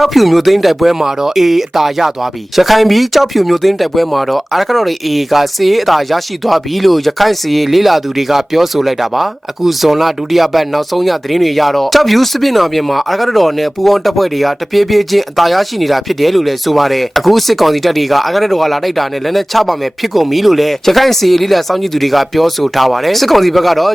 ကြောက်ဖြူမျိုးသိန်းတိုက်ပွဲမှာတော့အေအတာရသွားပြီရခိုင်ပြည်ကြောက်ဖြူမျိုးသိန်းတိုက်ပွဲမှာတော့အာရခတော်တွေအေကစေးအတာရရှိသွားပြီလို့ရခိုင်စီရေးလေးလာသူတွေကပြောဆိုလိုက်တာပါအခုဇွန်လဒုတိယပတ်နောက်ဆုံးညသတင်းတွေရတော့ကြောက်ဖြူစစ်ပင်နာပြင်မှာအာရခတော်နဲ့ပူပေါင်းတပ်ဖွဲ့တွေကတပြေးပြေးချင်းအတာရရှိနေတာဖြစ်တယ်လို့လည်းဆိုပါတယ်အခုစစ်ကောင်စီတပ်တွေကအာရခတော်ကလာတိုက်တာနဲ့လက်နက်ချပါမယ်ဖြစ်ကုန်ပြီလို့လည်းရခိုင်စီရေးလေးလာစောင့်ကြည့်သူတွေကပြောဆိုထားပါတယ်စစ်ကောင်စီဘက်ကတော့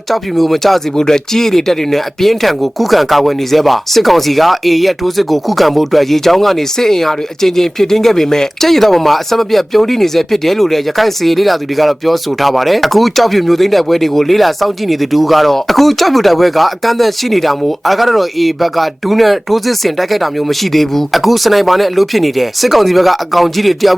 ကြောက်ဖြူမျိုးမကြစီဖို့အတွက်ကြီးရည်တပ်တွေနဲ့အပြင်းထန်ကိုခုခံကာကွယ်နေသေးပါစစ်ကောင်စီကအေရဲ့ထိုးစစ်ကိုခုခံဖို့အတွက်ရေချောင်းကနေစစ်အင်အားတွေအကြိမ်ကြိမ်ဖြစ်တင်းခဲ့ပေမဲ့ကြက်ရည်တော့မှာအဆက်မပြတ်ပြုံးတိနေစေဖြစ်တယ်လို့လည်းရခိုင်စီရေးလေးလာသူတွေကတော့ပြောဆိုထားပါတယ်အခုကြောက်ဖြူမျိုးသိန်းတိုက်ပွဲတွေကိုလေးလာစောင့်ကြည့်နေသူတူကတော့အခုကြောက်ဖြူတိုက်ပွဲကအကန့်အသတ်ရှိနေတာမို့အာရကတော့အေဘက်ကဒူးနဲ့ထိုးစစ်ဆင်တိုက်ခိုက်တာမျိုးမရှိသေးဘူးအခုစနိုက်ပါနဲ့အလုပ်ဖြစ်နေတယ်စစ်ကောင်စီဘက်ကအကောင်ကြီးတွေတယောက်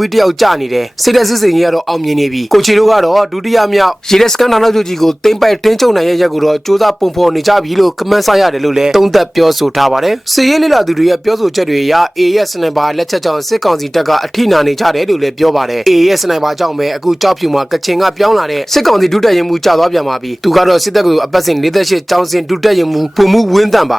ပြီးတယောက်ကြနေတယ်စစ်တပ်စစ်စင်ကြီးကတော့အောင်မြင်နေပြီကိုချီတို့ကတော့ဒုတိယမြောက်ရေလက်စကန်ဌာနချုပ်ကြီးကိုတင်ပိုက်တင်းချုပ်နိုင်ရဲ့ရက်ကိုတော့စ조사ပုံဖော်နေကြပြီလို့ကမန့်ဆရတယ်လို့လည်းတုံးသက်ပြောဆိုထားပါတယ်စစ်ရေးလေးလာသူတွေရဲ့ပြောဆိုချက်တွေအရ AS စနိုက်ပါလက်ချက်ကြောင့်စစ်ကောင်စီတပ်ကအထိနာနေကြတယ်လို့လည်းပြောပါတယ် AS စနိုက်ပါကြောင့်ပဲအခုကြောက်ဖြူမှာကချင်ကပြောင်းလာတဲ့စစ်ကောင်စီဒုတက်ရင်မှုကြာသွားပြန်ပါပြီသူကတော့စစ်တပ်ကိုအပတ်စဉ်48ကျောင်းစဉ်ဒုတက်ရင်မှုပုံမှုဝင်းတန်ပါ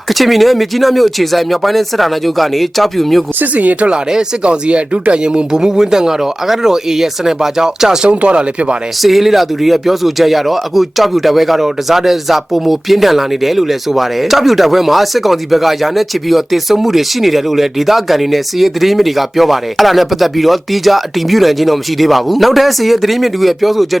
ကချင်ပြည်နယ်မြကြီးနားမြို့အခြေဆိုင်မြောက်ပိုင်းနဲ့စစ်ဌာနချုပ်ကနေကြောက်ဖြူမြို့ကိုစစ်စင်ရင်ထွက်လာတဲ့စစ်ကောင်စီရဲ့ဒုတက်ရင်မှုပုံမှုဝင်းတန်ကတော့အကားတော် AS စနိုက်ပါကြောင့်ကြာဆုံးသွားတာလည်းဖြစ်ပါတယ်စစ်ရေးလေးလာသူတွေရဲ့ပြောဆိုချက်ရတော့အခုကြောက်ဖြူတပ်ပွဲကတော့တစားတဲ့စားပုံမှုပြင်းထန်လာနေတယ်လို့လည်းဆိုပါတယ်ကြောက်ဖြူတပ်ပွဲမှာစစ်ကောင်စီဘက်ကရာနဲ့ချစ်ပြီးတော့တေဆုံးမှုတွေရှိနေတယ်လို့လည်းဒေသခံတွေနဲ့စစ်ရေးသတင်းမြစ်တွေကပြောပါတယ်အဲ့ဒါနဲ့ပတ်သက်ပြီးတော့တီးခြားအတည်ပြုနိုင်ခြင်းတော့မရှိသေးပါဘူးနောက်ထပ်စစ်ရေးသတင်းမြစ်တွေရဲ့ပြောဆိုချက်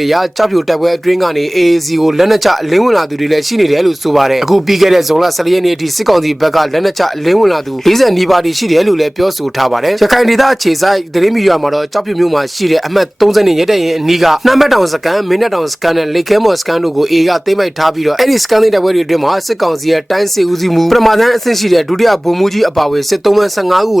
တွေရကြောက်ဖြူတပ်ပွဲအတွင်းကနေ AAC ကိုလက်နက်ချအလင်းဝင်လာသူတွေလည်းရှိနေတယ်လို့ဆိုပါတယ်အခုပြီးခဲ့တဲ့ဇွန်လ14ရက်နေ့အထိစစ်ကောင်စီဘက်ကလက်နက်ချအလင်းဝင်လာသူ40နီးပါးတိရှိတယ်လို့လည်းပြောဆိုထားပါတယ်ရခိုင်ဒေသအခြေဆိုင်သတင်းမီဒီယာမှာတော့ကြောက်ဖြူမြို့မှာရှိတဲ့အမှတ်30နေရတဲ့ရင်အနီးကနှမ်းမက်တောင်စကန်မင်းနက်တောင်စကန်နဲ့လေခဲမော်စကန်တို့ကို A ကသိမ်းပိုက်ထားပြီးတော့အဲ့ဒီစကန်တဲ့တပ်ပွဲတွေအတွင်းမှာစစ်ကောင်စီရဲ့တိုင်းစစ်ဦးစီးမှုပထမတန်းအဆင့်ရှိတဲ့ဒုတိယဗိုလ်မှူးကြီးအပါအဝင်စစ်သုံးမှ15ခုကို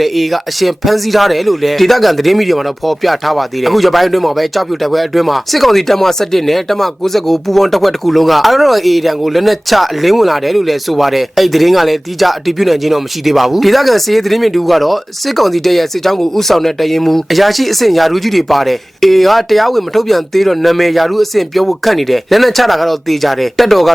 လည်း A ကအရှင်ဖမ်းဆီးထားတယ်လို့လည်းဒေသခံသတင်းမီဒီယာမှာတော့ဖော်ပြထားပါသေးတယ်အခုဂျပန်အတွင်းမှာပဲကြောက်ဖြူတပ်ပွဲအတွင်းမှာစစ်ကောင်စီတပ်မ17နဲ့တပ်မ69ပူးပေါင်းတပ်ဖွဲ့တစ်ခုလုံးကအာရော် A တန်ကိုလက်နက်ချလင်းဝင်လာတယ်လို့လည်းဆိုပါတယ်အဲ့ဒီသတင်းကလည်းတီးကြအတည်ပြုနိုင်ခြင်းတော့မရှိသေးပါဘူးဒေသခံစစ်ရေးသတင်းမြစ်တူကတော့စစ်ကောင်စီတပ်ရဲ့စစ်ကြောင်းကိုဥဆောင်တဲ့တရင်မူအရာရှိအဆင့်ယာရူးကြီးတွေပါတယ် A ကတရားဝင်မထုတ်ပြန်သေးတော့နာမည်ယာရူးအဆင့်ပြောဖို့ခက်နေတယ်လက်နက်ချတာကတော့တေးကြတယ်တက်တော်က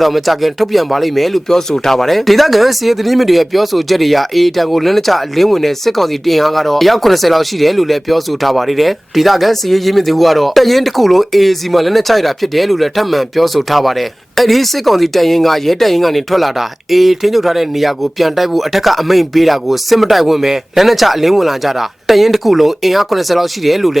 တော့မကြခင်ထုတ်ပြန်ပါလိမ့်မယ်လို့ပြောဆိုထားပါတယ်ဒေသခံစစ်ရေးသတင်းမြစ်တွေရဲ့ပြောဆိုချက်တွေအရ A တန်ကိုလက်နက်ချလင်းဝင်တဲ့စစ်ကောင်စီတင်အားကတော့အယောက်80လောက်ရှိတယ်လို့လည်းပြောဆိုထားပါသေးတယ်ဒေသခံစစ်ရေးရင်းမြစ်တွေကတော့တရင်တစ်ခုလုံး AAC မှာလက်နက်ချရတာဖြစ်တယ်လို့လည်းထပ်မံပြောဆိုထားပါတယ် အဲ့ဒီစစ်ကောင်စီတပ်ရင်းကရဲတပ်ရင်းကနေထွက်လာတာအေးထင်းချုပ်ထားတဲ့နေရာကိုပြန်တိုက်ဖို့အထက်ကအမိန်ပေးတာကိုစစ်မတိုက်ဝင်ပဲလက်နက်ချအလင်းဝင်လာကြတာတပ်ရင်းတစ်ခုလုံးအင်အား80လောက်ရှိတယ်လို့လ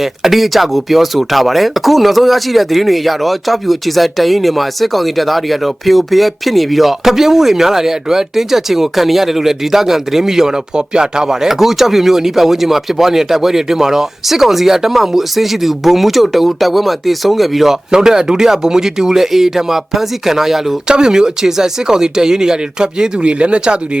ည်းအတိအကျကိုပြောဆိုထားပါတယ်အခုနောက်ဆုံးရရှိတဲ့သတင်းတွေအရတော့ကြောက်ဖြူအခြေစိုက်တပ်ရင်းတွေမှာစစ်ကောင်စီတပ်သားတွေကတော့ဖေယိုဖေယဖြစ်နေပြီးတော့ဖပြင်းမှုတွေများလာတဲ့အတွက်တင်းကျပ်ခြင်းကိုခံနေရတယ်လို့လည်းဒေသခံသတင်းမီဒီယာမှာတော့ဖော်ပြထားပါတယ်အခုကြောက်ဖြူမျိုးအနီးပတ်ဝန်းကျင်မှာဖြစ်ပွားနေတဲ့တိုက်ပွဲတွေအတွင်းမှာတော့စစ်ကောင်စီကတမမှုအစင်းရှိသူဗိုလ်မှူးချုပ်တအူတိုက်ပွဲမှာတေဆုံးခဲ့ပြီးတော့နောက်ထပ်ဒုတိယဗိုလ်မှူးကြီးတူဦးလည်းအေးထံမှာဖမ်းဆီးခံထားရလို့ကြောက်ဖြူမျိုးအခြေစိုက်စစ်ကောင်စီတပ်ရင်းတွေကနေထွက်ပြေးသူတွေလက်နက်ချသူတွေ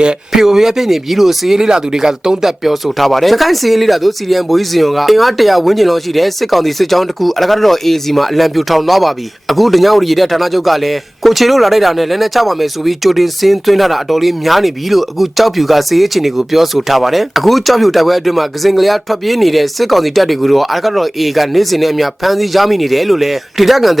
နဲ့ဖေယိုဖေဖြစ်နေပြီလို့စီးရေးလေးလာသူတွေကတုံးသက်ပြောဆိုထားပါတယ်။စကိုင်းစီးရေးလေးလာသူစီရီယန်ဘိုးကြီးစင်ုံကအင်အားတရာဝန်းကျင်လောက်ရှိတဲ့စစ်ကောင်စီစစ်ကြောင်းတစ်ခုအလကားတော် AAC မှာအလံပြူထောင်သွားပါပြီ။အခုတညောင်ရီတဲ့ဌာနချုပ်ကလည်းကိုချေလို့လာတိုက်တာနဲ့လက်နက်ချပါမယ်ဆိုပြီးကြိုတင်စင်းသွင်းထားတာအတော်လေးများနေပြီလို့အခုကြောက်ဖြူကစီးရေးချင်းတွေကိုပြောဆိုထားပါတယ်။အခုကြောက်ဖြူတပ်ပွဲအတွင်းမှာကစင်ကလေးထွက်ပြေးနေတဲ့စစ်ကောင်စီတပ်တွေကိုတော့အလကားတော် AA ကနေ့စဉ်နဲ့အမျှဖမ်းဆီးရမိနေတယ်လို့လည်းဒေသခံသ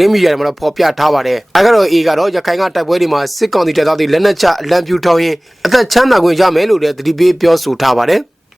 တင်းမီဒီယာတွေမှာဖော်ပြထားပါတယ်။အလကားတော် AA ကတော့ရခိုင်ကတိုက်ပွဲတွေမှာစစ်ကောင်စီတပ်သားတွေလက်နက်ချအလံပြူထောင်ရင်အသက်ချမ်းသာခွင့်ရမယ်လို့လည်းသတိပေးပြောဆိုထားပါတယ်။